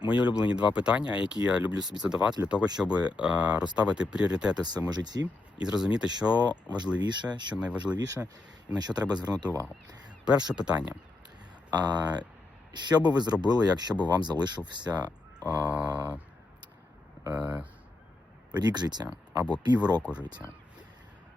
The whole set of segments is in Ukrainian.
Мої улюблені два питання, які я люблю собі задавати для того, щоб е, розставити пріоритети в своєму житті і зрозуміти, що важливіше, що найважливіше, і на що треба звернути увагу. Перше питання: а, що би ви зробили, якщо б вам залишився а, е, рік життя або півроку життя?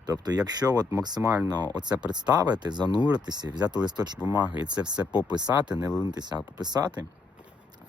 Тобто, якщо от максимально оце представити, зануритися, взяти листочок бумаги і це все пописати, не ленитися, а пописати,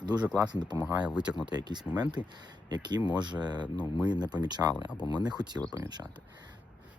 дуже класно допомагає витягнути якісь моменти, які може ну ми не помічали або ми не хотіли помічати.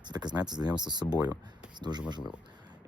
Це таке, знаєте, знайомство з собою. Це дуже важливо.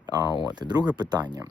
А от і друге питання: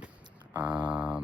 а,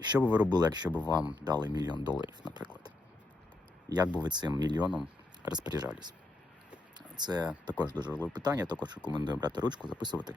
що би ви робили, якщо б вам дали мільйон доларів, наприклад? Як би ви цим мільйоном розпоряджались? Це також дуже важливе питання. Також рекомендую брати ручку, записувати.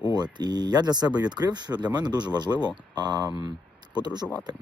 От і я для себе відкрив, що для мене дуже важливо а, подорожувати.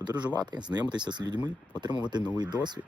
Подорожувати, знайомитися з людьми, отримувати новий досвід.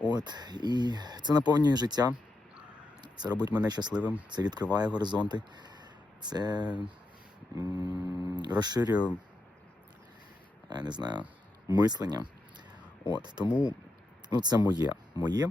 От і це наповнює життя. Це робить мене щасливим, це відкриває горизонти, це розширює, я не знаю, мислення. От тому ну, це моє. Моє.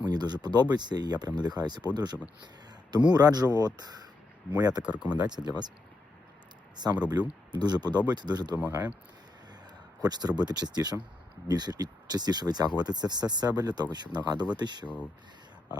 Мені дуже подобається, і я прям надихаюся подорожами. Тому раджу, от моя така рекомендація для вас. Сам роблю, дуже подобається, дуже допомагає. Хочеться робити частіше, більше і частіше витягувати це все з себе для того, щоб нагадувати, що, е,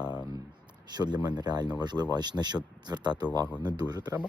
що для мене реально важливо, а на що звертати увагу не дуже треба.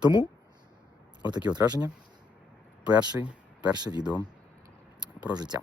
Тому отакі от враження. Перший, перше відео про життя.